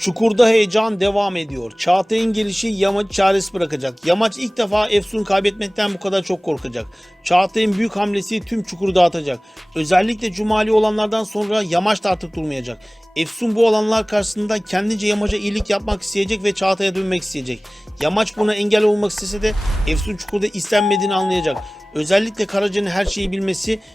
Çukurda heyecan devam ediyor. Çağatay'ın gelişi Yamaç'ı çaresiz bırakacak. Yamaç ilk defa Efsun kaybetmekten bu kadar çok korkacak. Çağatay'ın büyük hamlesi tüm çukuru dağıtacak. Özellikle Cumali olanlardan sonra Yamaç da artık durmayacak. Efsun bu olanlar karşısında kendince Yamaç'a iyilik yapmak isteyecek ve Çağatay'a dönmek isteyecek. Yamaç buna engel olmak istese de Efsun çukurda istenmediğini anlayacak. Özellikle Karaca'nın her şeyi bilmesi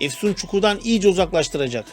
Efsun çukurdan iyice uzaklaştıracak.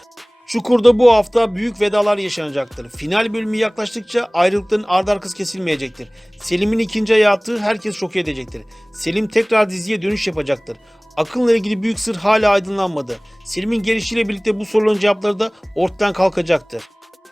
Çukur'da bu hafta büyük vedalar yaşanacaktır. Final bölümü yaklaştıkça ayrılıkların ardı arkası kesilmeyecektir. Selim'in ikinci hayatı herkes şok edecektir. Selim tekrar diziye dönüş yapacaktır. Akın'la ilgili büyük sır hala aydınlanmadı. Selim'in gelişiyle birlikte bu soruların cevapları da ortadan kalkacaktır.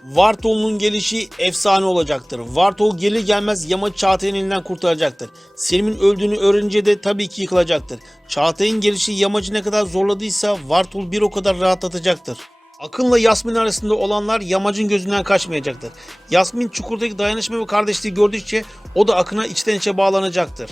Vartol'un gelişi efsane olacaktır. Vartol gelir gelmez Yamaç Çağatay'ın elinden kurtaracaktır. Selim'in öldüğünü öğrenince de tabii ki yıkılacaktır. Çağatay'ın gelişi Yamaç'ı ne kadar zorladıysa Vartol bir o kadar rahatlatacaktır. Akın'la Yasmin arasında olanlar Yamacın gözünden kaçmayacaktır. Yasmin çukurdaki dayanışma ve kardeşliği gördükçe o da Akın'a içten içe bağlanacaktır.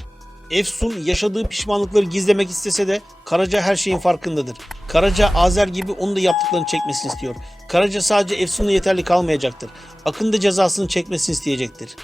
Efsun yaşadığı pişmanlıkları gizlemek istese de Karaca her şeyin farkındadır. Karaca Azer gibi onun da yaptıklarını çekmesini istiyor. Karaca sadece Efsun'la yeterli kalmayacaktır. Akın da cezasını çekmesini isteyecektir.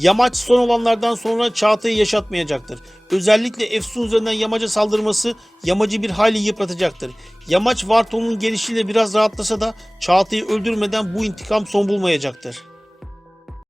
Yamaç son olanlardan sonra Çağatay'ı yaşatmayacaktır. Özellikle Efsun üzerinden Yamaç'a saldırması Yamaç'ı bir hayli yıpratacaktır. Yamaç Vartol'un gelişiyle biraz rahatlasa da Çağatay'ı öldürmeden bu intikam son bulmayacaktır.